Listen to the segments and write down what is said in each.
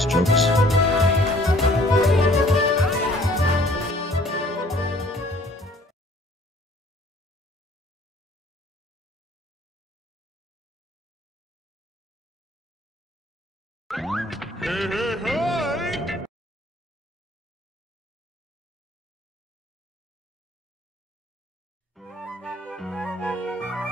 Alex Jokes. Mm-hmm.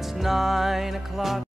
It's nine o'clock.